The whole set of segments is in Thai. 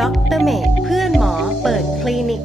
ด็อกเตอร์เมดเพื่อนหมอเปิดคลินิก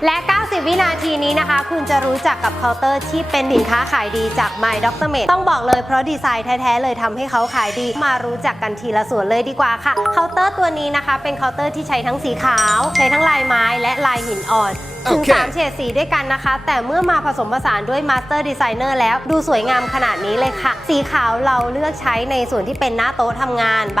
และ 90 วินาทีนี้นะคะ คุณจะรู้จักกับเคาน์เตอร์ที่เป็นสินค้าขายดีจาก My Dr. m a d ต้องบอกเลยเพราะดีไซน์แท้ ๆ เลยทำให้เขาขายดี มารู้จักกันทีละส่วนเลยดีกว่าค่ะ เคาน์เตอร์ตัวนี้นะคะ เป็นเคาน์เตอร์ที่ใช้ทั้งสีขาว ใช้ทั้งลายไม้และลายหินอ่อน ถึง 3 เฉดสีด้วยกันนะคะ แต่เมื่อมาผสมผสานด้วยมาสเตอร์ดีไซเนอร์แล้วดูสวยงามขนาดนี้เลยค่ะ สีขาวเราเลือกใช้ในส่วนที่เป็นหน้าโต๊ะทำงาน บ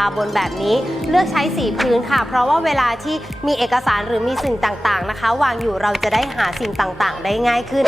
าร์บนแบบนี้ เลือกใช้สีพื้นค่ะ เพราะว่าเวลาที่มีเอกสารหรือมีสิ่งต่างๆนะคะ วางอยู่เราจะได้หาสิ่งต่างๆ ได้ง่ายขึ้น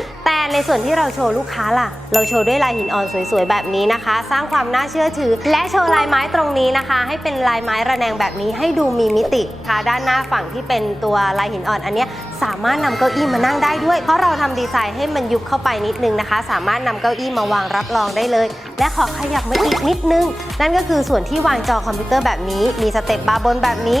แต่ในส่วนที่เราโชว์ลูกค้าล่ะ เราโชว์ด้วยลายหินอ่อนสวยๆแบบนี้นะคะ สร้างความน่าเชื่อถือ และโชว์ลายไม้ตรงนี้นะคะ ให้เป็นลายไม้ระแนงแบบนี้ให้ดูมีมิติค่ะ ด้านหน้าฝั่งที่เป็นตัวลายหินอ่อนอันนี้สามารถนำเก้าอี้มานั่งได้ด้วย เพราะเราทำดีไซน์ให้มันยุบเข้าไปนิดนึงนะคะ สามารถนำเก้าอี้มาวางรับรองได้เลย และขอขยับมาอีกนิดนึง นั่นก็คือส่วนที่วางจอคอมพิวเตอร์แบบนี้ มีสเต็ปบาร์บนแบบนี้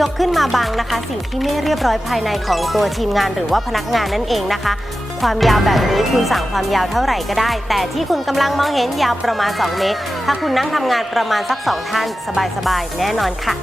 ยกขึ้นมาบังนะคะ สิ่งที่ไม่เรียบร้อยภายในของตัวทีมงาน หรือว่าพนักงานนั่นเองนะคะ ความยาวแบบนี้คุณสั่งความยาวเท่าไหร่ก็ได้ แต่ที่คุณกำลังมองเห็นยาวประมาณ 2 เมตร ถ้าคุณนั่งทำงานประมาณสัก 2 ท่าน สบายๆ แน่นอนค่ะ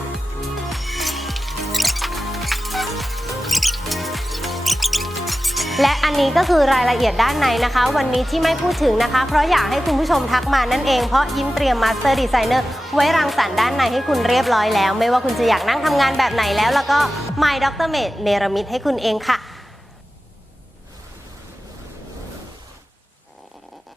และอันนี้ก็คือรายละเอียดด้านในนะคะ วันนี้ที่ไม่พูดถึงนะคะ เพราะอยากให้คุณผู้ชมทักมานั่นเอง เพราะยิ้มเตรียม Master Designer ไว้รังสรรค์ด้านในให้คุณเรียบร้อยแล้ว ไม่ว่าคุณจะอยากนั่งทำงานแบบไหนแล้ว แล้วก็ My Dr. Mate เนรมิตให้คุณเองค่ะ